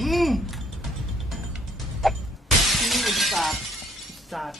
อืมสัตว์สัตว์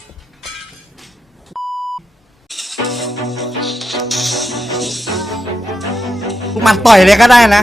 มันต่อยเลยก็ได้นะ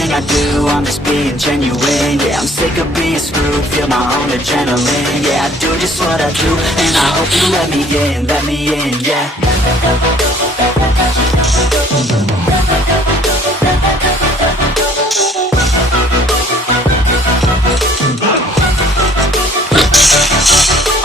just being genuine. Yeah, I'm sick of being screwed, feel my own adrenaline. Yeah, I do just what I do, and I hope you let me in, let me in, yeah.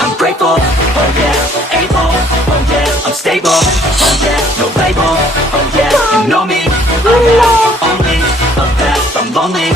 I'm grateful, oh yeah, able, oh yeah, I'm stable, oh yeah, no label, oh yeah, you know me, I have only a path, I'm lonely,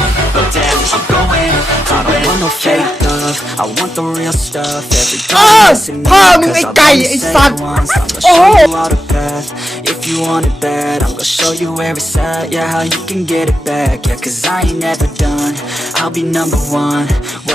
no fake love I want the real stuff. Every time ah, you listen me Cause I've only said it once I'm gonna oh. show path. If you want it bad I'm gonna show you every side. Yeah, how you can get it back. Yeah, cause I ain't never done. I'll be number one.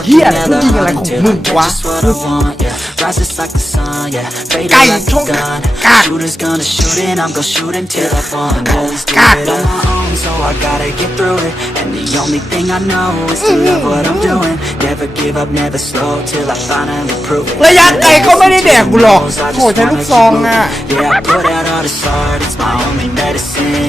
เหี้ย hella มึงยิงอะไร hard ของ until มึ I ง get วะ just what I want, yeah, rises like the sun, yeah, fading ไก่ like ช่อง a gun, กาก shooters gonna shoot and I'm gonna shoot until I fall, always do กาก it on my own, so I gotta get through it, and the only thing I know is to love what I'm doing, never give up, never slow, till I finally prove it. ระยะไกลเขาไม่ได้แดกกูหรอก I just โหใช้ลูกซองอ่ะ yeah, I put out all this art, it's my only medicine,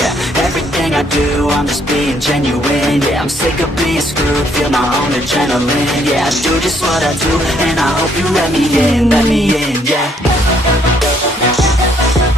yeah Everything I do, I'm just being genuine, yeah I'm sick of being screwed, feel my own adrenaline, yeah I do just what I do, and I hope you let me in, let me in, yeah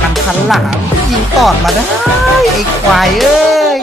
มันพันหลังยิงตอดมาได้ไอ้ควายเอ้ย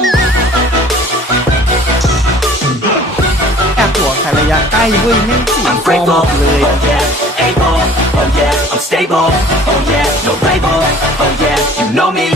แอบหัวใครระยะใกล้เว้ยแม่งสี I'm ฟอร์ม grateful, เลย oh yeah, able, oh yeah I'm stable, oh yeah, no label, oh yeah You know me,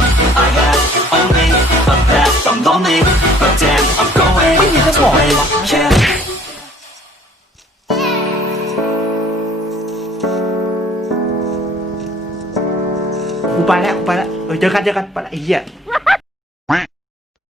กูไปแล้วกูไปแล้วเออเจอกันเจอกันไปละไอ้เหี้ย